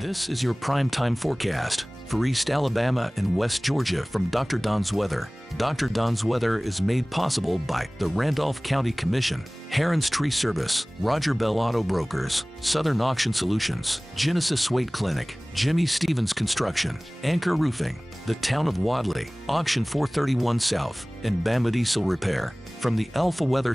This is your primetime forecast for East Alabama and West Georgia from Dr. Don's Weather. Dr. Don's Weather is made possible by the Randolph County Commission, Heron's Tree Service, Roger Bell Auto Brokers, Southern Auction Solutions, Genesis Weight Clinic, Jimmy Stevens Construction, Anchor Roofing, the Town of Wadley, Auction 431 South, and Bama Diesel Repair. From the Alfa Weather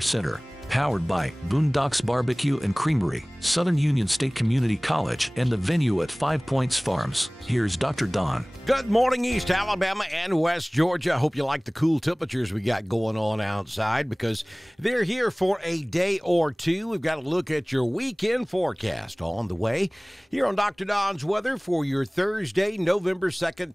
Center, powered by Boondocks Barbecue and Creamery, Southern Union State Community College, and the venue at Five Points Farms. Here's Dr. Don. Good morning, East Alabama and West Georgia. I hope you like the cool temperatures we got going on outside because they're here for a day or two. We've got to look at your weekend forecast on the way here on Dr. Don's Weather for your Thursday, November 2nd,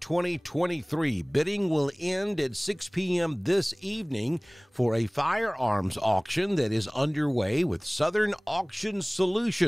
2023. Bidding will end at 6 p.m. this evening for a firearms auction that is underway with Southern Auction Solutions.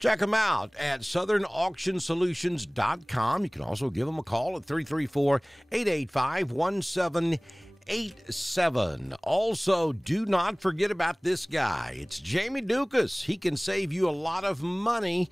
Check them out at southernauctionsolutions.com. You can also give them a call at 334 885 1787. Also, do not forget about this guy. It's Jamie Dukus. He can save you a lot of money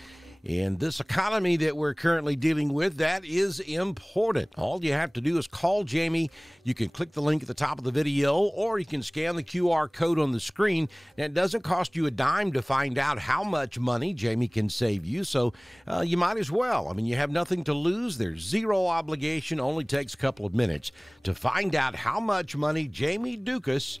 in this economy that we're currently dealing with, that is important. All you have to do is call Jamie. You can click the link at the top of the video, or you can scan the QR code on the screen. And it doesn't cost you a dime to find out how much money Jamie can save you. So uh, you might as well. I mean, you have nothing to lose. There's zero obligation. Only takes a couple of minutes to find out how much money Jamie Dukus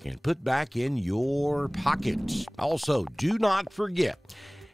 can put back in your pockets. Also, do not forget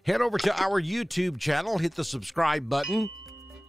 head over to our YouTube channel, hit the subscribe button,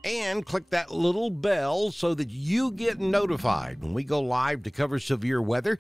and click that little bell so that you get notified when we go live to cover severe weather.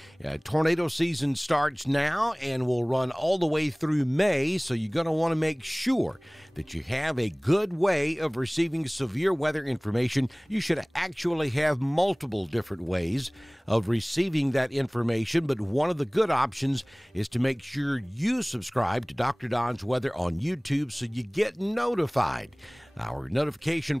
Uh, tornado season starts now and will run all the way through May, so you're going to want to make sure that you have a good way of receiving severe weather information. You should actually have multiple different ways of receiving that information, but one of the good options is to make sure you subscribe to Dr. Don's Weather on YouTube so you get notified. Our notification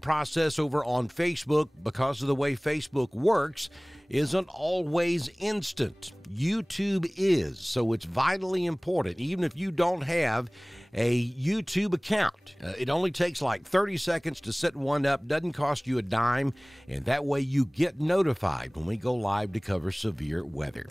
process over on Facebook, because of the way Facebook works, isn't always instant. YouTube is, so it's vitally important. Even if you don't have a YouTube account, uh, it only takes like 30 seconds to set one up, doesn't cost you a dime, and that way you get notified when we go live to cover severe weather.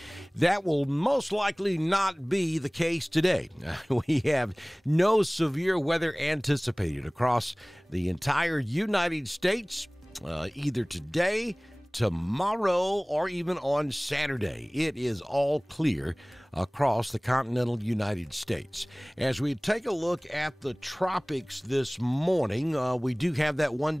That will most likely not be the case today. Uh, we have no severe weather anticipated across the entire United States, uh, either today tomorrow or even on Saturday. It is all clear across the continental United States. As we take a look at the tropics this morning, uh, we do have that one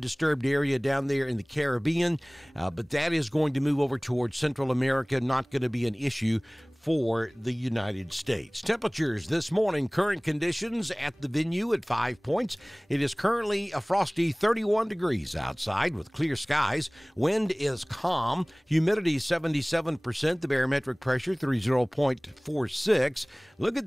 disturbed area down there in the Caribbean, uh, but that is going to move over towards Central America, not going to be an issue for the United States. Temperatures this morning, current conditions at the venue at five points. It is currently a frosty 31 degrees outside with clear skies. Wind is calm. Humidity 77%. The barometric pressure 30.46. Look at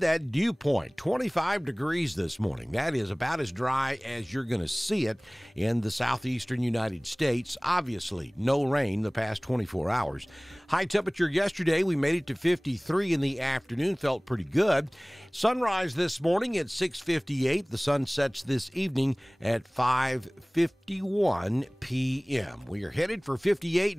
that dew point 25 degrees this morning. That is about as dry as you're going to see it in the southeastern United States. Obviously, no rain the past 24 hours. High temperature yesterday, we made it to 53 in the afternoon, felt pretty good. Sunrise this morning at 6:58. The sun sets this evening at 5:51 p.m. We are headed for 58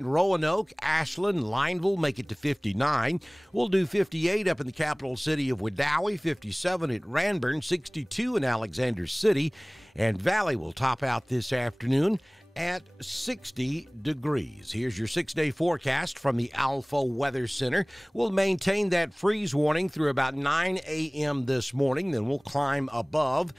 in Roanoke, Ashland, Lineville make it to 59. We'll do 58 up in the capital city of Wedowee, 57 at Ranburne. 62 in Alexander City, and Valley will top out this afternoon at 60 degrees. Here's your six day forecast from the Alfa Weather Center. We'll maintain that freeze warning through about 9 a.m. this morning, then we'll climb above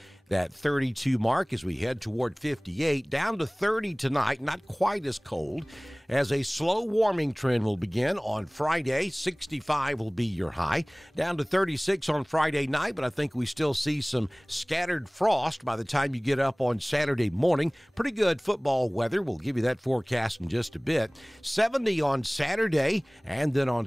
that 32 mark as we head toward 58, down to 30 tonight, not quite as cold as a slow warming trend will begin on Friday. 65 will be your high, down to 36 on Friday night, but I think we still see some scattered frost by the time you get up on Saturday morning. Pretty good football weather. We'll give you that forecast in just a bit. 70 on Saturday, and then on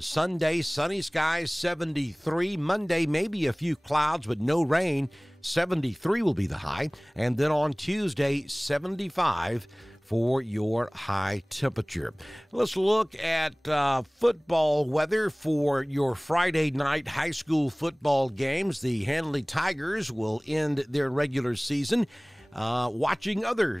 Sunday, sunny skies, 73. Monday, maybe a few clouds, but no rain. 73 will be the high. And then on Tuesday, 75 for your high temperature. Let's look at uh, football weather for your Friday night high school football games. The Handley Tigers will end their regular season uh, watching other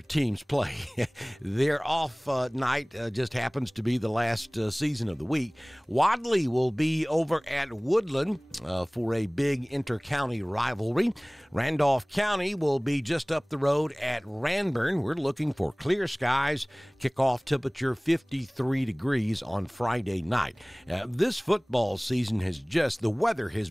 teams play. Their off uh, night uh, just happens to be the last uh, season of the week. Wadley will be over at Woodland uh, for a big inter-county rivalry. Randolph County will be just up the road at Ranburne. We're looking for clear skies. Kickoff temperature 53 degrees on Friday night. Uh, this football season has just, the weather has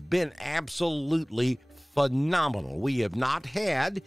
been absolutely phenomenal. We have not had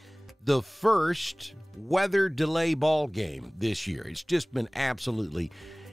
the first weather delay ball game this year. It's just been absolutely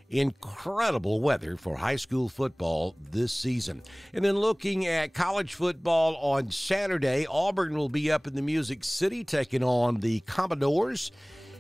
incredible weather for high school football this season. And then looking at college football on Saturday, Auburn will be up in the Music City taking on the Commodores.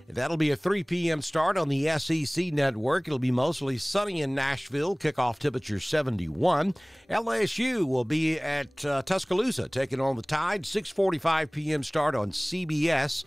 That'll be a 3 p.m. start on the SEC network. It'll be mostly sunny in Nashville. Kickoff temperature 71. LSU will be at uh, Tuscaloosa taking on the Tide. 6:45 p.m. start on CBS.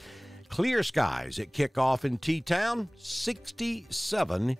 Clear skies at kickoff in T-Town. 67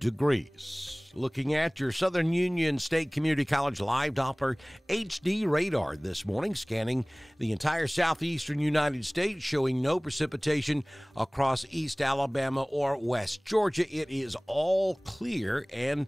degrees. Looking at your Southern Union State Community College live Doppler HD radar this morning, scanning the entire southeastern United States, showing no precipitation across East Alabama or West Georgia. It is all clear and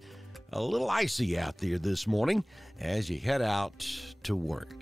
a little icy out there this morning as you head out to work.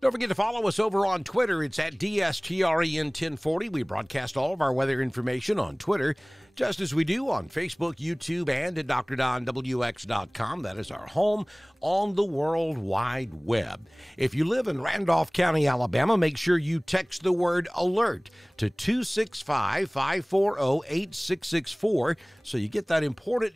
Don't forget to follow us over on Twitter. It's at DSTREN1040. We broadcast all of our weather information on Twitter just as we do on Facebook, YouTube, and at drdonwx.com. That is our home on the World Wide Web. If you live in Randolph County, Alabama, make sure you text the word alert to 265 540 8664 so you get that important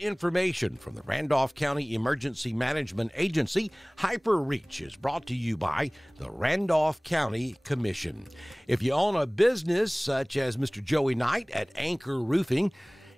information from the Randolph County Emergency Management Agency. HyperReach is brought to you by the Randolph County Commission. If you own a business such as Mr. Joey Knight at Anchor Roofing,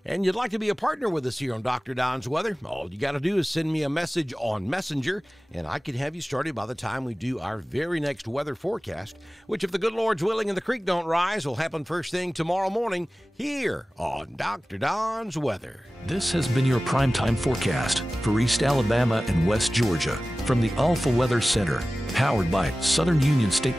and you'd like to be a partner with us here on Dr. Don's Weather, all you got to do is send me a message on Messenger, and I can have you started by the time we do our very next weather forecast, which, if the good Lord's willing and the creek don't rise, will happen first thing tomorrow morning here on Dr. Don's Weather. This has been your primetime forecast for East Alabama and West Georgia from the Alfa Weather Center, powered by Southern Union State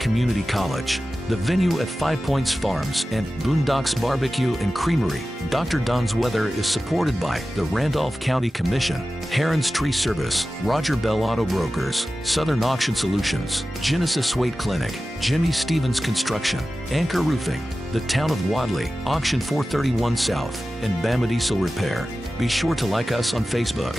Community College. The venue at Five Points Farms and Boondocks Barbecue and Creamery. Dr. Don's Weather is supported by the Randolph County Commission, Heron's Tree Service, Roger Bell Auto Brokers, Southern Auction Solutions, Genesis Weight Clinic, Jimmy Stevens Construction, Anchor Roofing, the Town of Wadley, Auction 431 South, and Bama Diesel Repair. Be sure to like us on Facebook,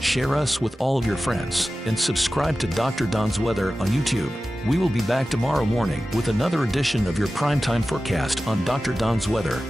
share us with all of your friends, and subscribe to Dr. Don's Weather on YouTube. We will be back tomorrow morning with another edition of your primetime forecast on Dr. Don's Weather